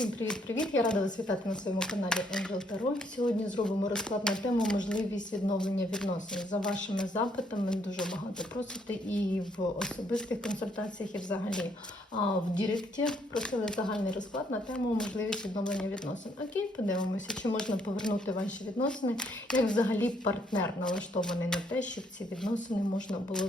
Всім привіт-привіт! Я рада вас вітати на своєму каналі Angel Tarot. Сьогодні зробимо розклад на тему можливість відновлення відносин. За вашими запитами дуже багато просите і в особистих консультаціях, і взагалі а в Діректі просили загальний розклад на тему можливість відновлення відносин. Окей, подивимося, чи можна повернути ваші відносини, як взагалі партнер налаштований на те, щоб ці відносини можна було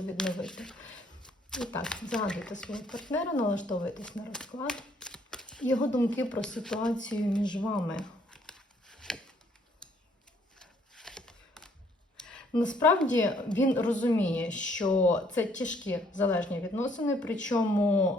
відновити. І так, згадуйте свого партнера, налаштовуйтесь на розклад. Його думки про ситуацію між вами. Насправді він розуміє, що це тяжкі залежні відносини, причому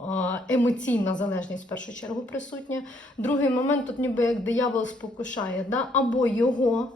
емоційна залежність в першу чергу присутня. Другий момент тут ніби як диявол спокушає, да? або його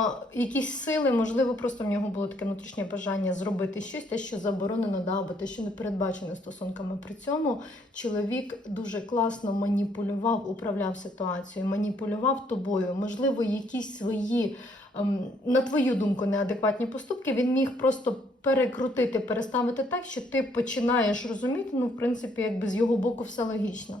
якісь сили, можливо, просто в нього було таке внутрішнє бажання зробити щось, те, що заборонено, да? або те, що не передбачено стосунками. При цьому чоловік дуже класно маніпулював, управляв ситуацією, маніпулював тобою, можливо, якісь свої. ем, На твою думку, неадекватні поступки, він міг просто перекрутити, переставити так, що ти починаєш розуміти, ну, в принципі, якби з його боку все логічно.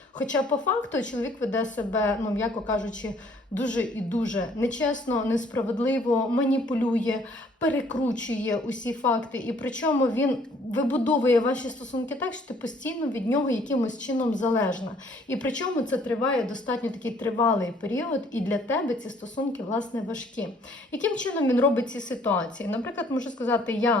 Хоча по факту чоловік веде себе, ну м'яко кажучи, дуже і дуже нечесно, несправедливо, маніпулює, перекручує усі факти. І причому він вибудовує ваші стосунки так, що ти постійно від нього якимось чином залежна. І причому це триває достатньо такий тривалий період, і для тебе ці стосунки власне важкі. Яким чином він робить ці ситуації? Наприклад, можу сказати, я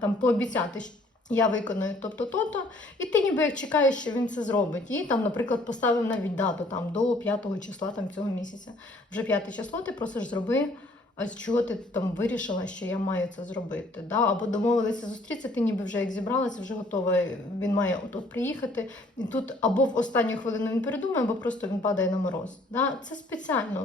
там пообіцяти. що Я виконую то-то, то-то, і ти ніби як чекаєш, що він це зробить. І там, наприклад, поставив навіть дату там до 5 числа там, цього місяця. Вже 5 число ти просиш зроби. А з чого ти там вирішила, що я маю це зробити? Да? Або домовилися зустрітися, ти ніби вже як зібралася, вже готова. Він має от приїхати. І тут або в останню хвилину він передумає, або просто він падає на мороз. Да? Це спеціально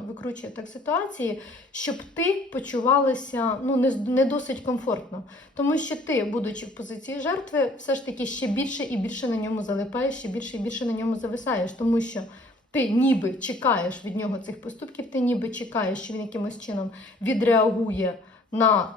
викручує так ситуації, щоб ти почувалася ну, не, не досить комфортно. Тому що ти, будучи в позиції жертви, все ж таки ще більше і більше на ньому залипаєш, ще більше і більше на ньому зависаєш, тому що. Ти ніби чекаєш від нього цих поступків, ти ніби чекаєш, що він якимось чином відреагує на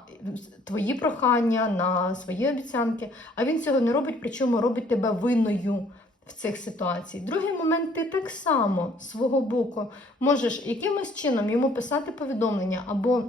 твої прохання, на свої обіцянки, а він цього не робить, причому робить тебе винною в цих ситуаціях. Другий момент, ти так само свого боку можеш якимось чином йому писати повідомлення або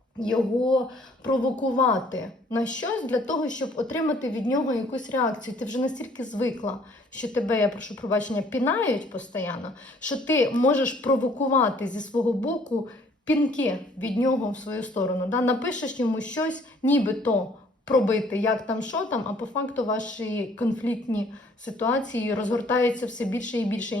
його провокувати на щось для того, щоб отримати від нього якусь реакцію. Ти вже настільки звикла, що тебе, я прошу пробачення, пінають постійно, що ти можеш провокувати зі свого боку пінки від нього в свою сторону. Да? Напишеш йому щось, нібито пробити, як там, що там, а по факту ваші конфліктні ситуації розгортаються все більше і більше. І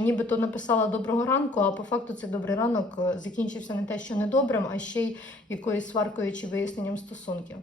нібито написала доброго ранку, а по факту цей добрий ранок закінчився не те, що недобрим, а ще й якоюсь сваркою чи виясненням стосунків.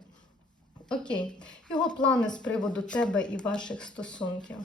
Окей, його плани з приводу тебе і ваших стосунків.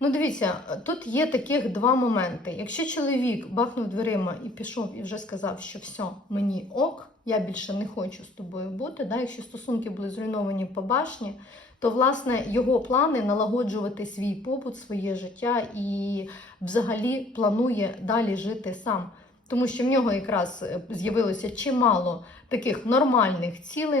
Ну, дивіться, тут є таких два моменти. Якщо чоловік бахнув дверима і пішов і вже сказав, що все, мені ок, я більше не хочу з тобою бути. Да? Якщо стосунки були зруйновані по башні, то власне його плани налагоджувати свій побут, своє життя і взагалі планує далі жити сам. Тому що в нього якраз е, з'явилося чимало таких нормальних цілей,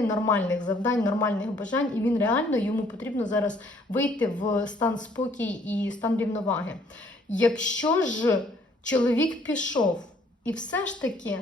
нормальних завдань, нормальних бажань, і він реально йому потрібно зараз вийти в стан спокій і стан рівноваги. Якщо ж чоловік пішов і все ж таки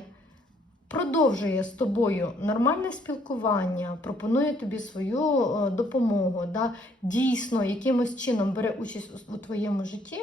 продовжує з тобою нормальне спілкування, пропонує тобі свою е, допомогу, да, дійсно якимось чином бере участь у- у твоєму житті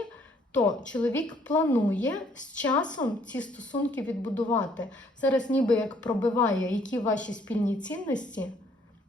то чоловік планує з часом ці стосунки відбудувати. Зараз ніби як пробиває, які ваші спільні цінності,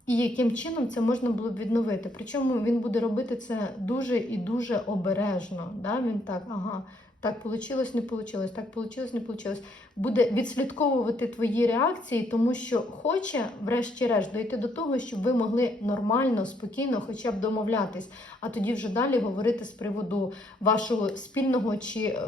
і яким чином це можна було б відновити. Причому він буде робити це дуже і дуже обережно. Да? Він так, ага, так вийшло, не вийшло, так вийшло, не вийшло. Буде відслідковувати твої реакції, тому що хоче, врешті-решт, дойти до того, щоб ви могли нормально, спокійно, хоча б домовлятись, а тоді вже далі говорити з приводу вашого спільного чи е,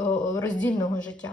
роздільного життя.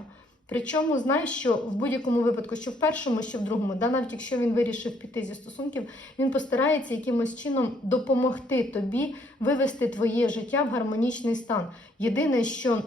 Причому знай, що в будь-якому випадку, що в першому, що в другому, да, навіть якщо він вирішив піти зі стосунків, він постарається якимось чином допомогти тобі вивести твоє життя в гармонічний стан. Єдине, що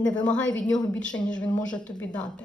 не вимагає від нього більше, ніж він може тобі дати.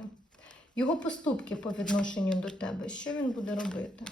Його поступки по відношенню до тебе, що він буде робити?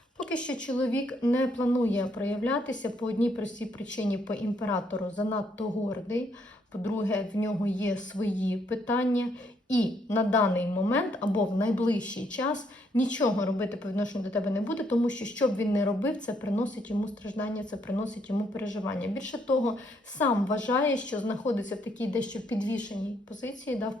Поки що чоловік не планує проявлятися по одній простій причині по імператору занадто гордий. По-друге, в нього є свої питання, і на даний момент або в найближчий час нічого робити по відношенню до тебе не буде, тому що що б він не робив, це приносить йому страждання, це приносить йому переживання. Більше того, сам вважає, що знаходиться в такій дещо підвішеній позиції, да, в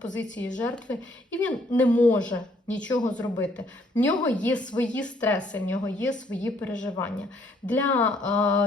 позиції жертви, і він не може нічого зробити. В нього є свої стреси, в нього є свої переживання. Для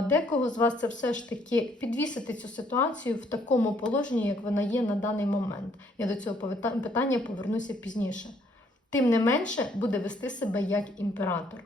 е, декого з вас це все ж таки підвісити цю ситуацію в такому положенні, як вона є на даний момент. Я до цього питання повернуся пізніше. Тим не менше буде вести себе як імператор.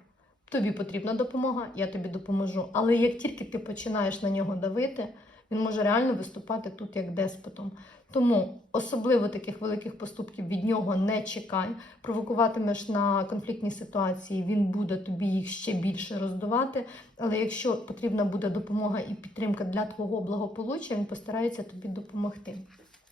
Тобі потрібна допомога, я тобі допоможу. Але як тільки ти починаєш на нього давити, він може реально виступати тут як деспотом. Тому особливо таких великих поступків від нього не чекай. Провокуватимеш на конфліктні ситуації, він буде тобі їх ще більше роздувати. Але якщо потрібна буде допомога і підтримка для твого благополуччя, він постарається тобі допомогти.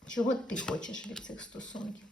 Чого ти хочеш від цих стосунків?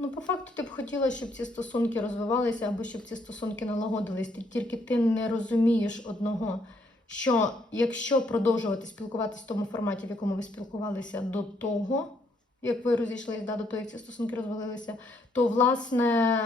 Ну, по факту ти б хотіла, щоб ці стосунки розвивалися або щоб ці стосунки налагодились. Тільки ти не розумієш одного, що якщо продовжувати спілкуватися в тому форматі, в якому ви спілкувалися до того, як ви розійшлися, да, до того, як ці стосунки розвалилися, то власне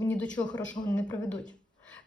ні до чого хорошого не приведуть.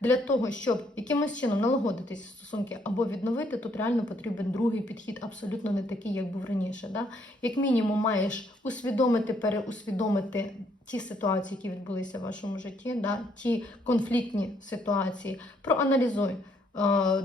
Для того, щоб якимось чином налагодити ці стосунки або відновити, тут реально потрібен другий підхід, абсолютно не такий, як був раніше. Да? Як мінімум, маєш усвідомити, переусвідомити ті ситуації, які відбулися в вашому житті, да? ті конфліктні ситуації. Проаналізуй.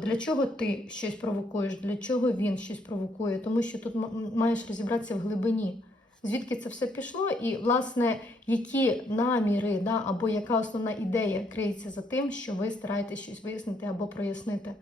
Для чого ти щось провокуєш, для чого він щось провокує, тому що тут маєш розібратися в глибині, звідки це все пішло, і, власне, які наміри, да, або яка основна ідея криється за тим, що ви стараєтесь щось вияснити або прояснити.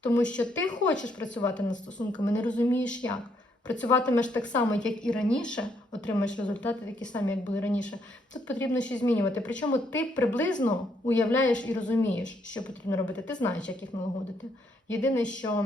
Тому що ти хочеш працювати над стосунками, не розумієш як. Працюватимеш так само, як і раніше, отримаєш результати такі самі, як були раніше. Тут потрібно щось змінювати. Причому ти приблизно уявляєш і розумієш, що потрібно робити. Ти знаєш, як їх налагодити. Єдине, що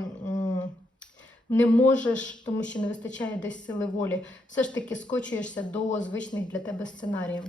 не можеш, тому що не вистачає десь сили волі, все ж таки скочуєшся до звичних для тебе сценаріїв.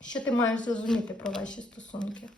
Що ти маєш зрозуміти про ваші стосунки?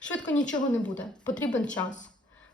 Швидко нічого не буде, потрібен час.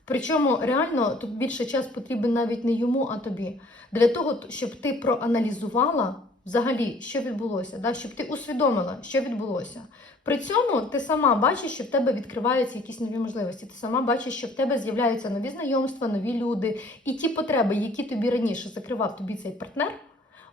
Причому реально тут більше час потрібен навіть не йому, а тобі. Для того, щоб ти проаналізувала взагалі, що відбулося, да? щоб ти усвідомила, що відбулося. При цьому ти сама бачиш, що в тебе відкриваються якісь нові можливості. Ти сама бачиш, що в тебе з'являються нові знайомства, нові люди. І ті потреби, які тобі раніше закривав тобі цей партнер,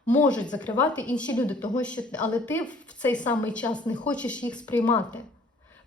можуть закривати інші люди, того, що але ти в цей самий час не хочеш їх сприймати.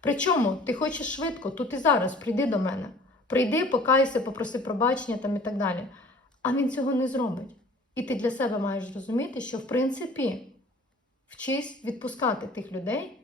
Причому ти хочеш швидко, тут і зараз прийди до мене. Прийди, покайся, попроси пробачення там і так далі. А він цього не зробить. І ти для себе маєш розуміти, що в принципі вчись відпускати тих людей,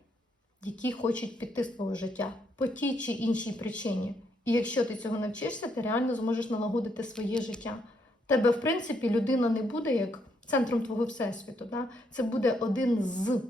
які хочуть піти з твого життя по тій чи іншій причині. І якщо ти цього навчишся, ти реально зможеш налагодити своє життя. Тебе, в принципі, людина не буде як центром твого всесвіту. Да? Це буде один з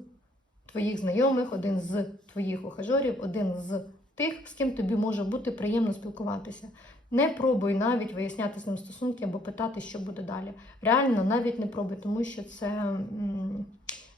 твоїх знайомих, один з твоїх ухажорів, один з тих, з ким тобі може бути приємно спілкуватися. Не пробуй навіть виясняти з ним стосунки або питати, що буде далі. Реально, навіть не пробуй, тому що це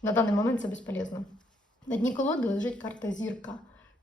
на даний момент це безполезно. На дні колоди лежить карта зірка.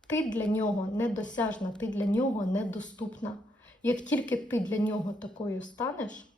Ти для нього недосяжна, ти для нього недоступна. Як тільки ти для нього такою станеш,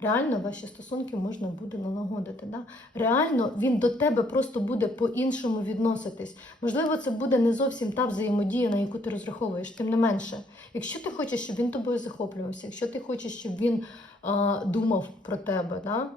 реально ваші стосунки можна буде налагодити. Да? Реально він до тебе просто буде по-іншому відноситись. Можливо, це буде не зовсім та взаємодія, на яку ти розраховуєш. Тим не менше, якщо ти хочеш, щоб він тобою захоплювався, якщо ти хочеш, щоб він а, думав про тебе, да?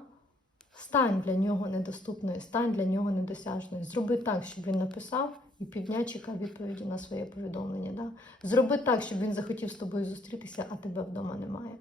стань для нього недоступною, стань для нього недосяжною. Зроби так, щоб він написав і півдня чекав відповіді на своє повідомлення. Да? Зроби так, щоб він захотів з тобою зустрітися, а тебе вдома немає.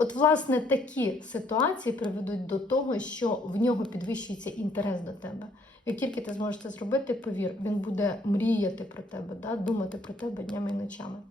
От, власне, такі ситуації приведуть до того, що в нього підвищується інтерес до тебе. Як тільки ти зможеш це зробити, повір, він буде мріяти про тебе, да? думати про тебе днями і ночами.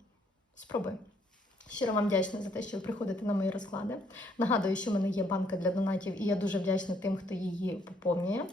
Спробуй. Щиро вам вдячна за те, що ви приходите на мої розклади. Нагадую, що в мене є банка для донатів, і я дуже вдячна тим, хто її поповнює.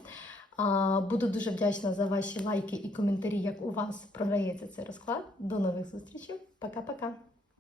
Буду дуже вдячна за ваші лайки і коментарі, як у вас програється цей розклад. До нових зустрічей. Пока-пока.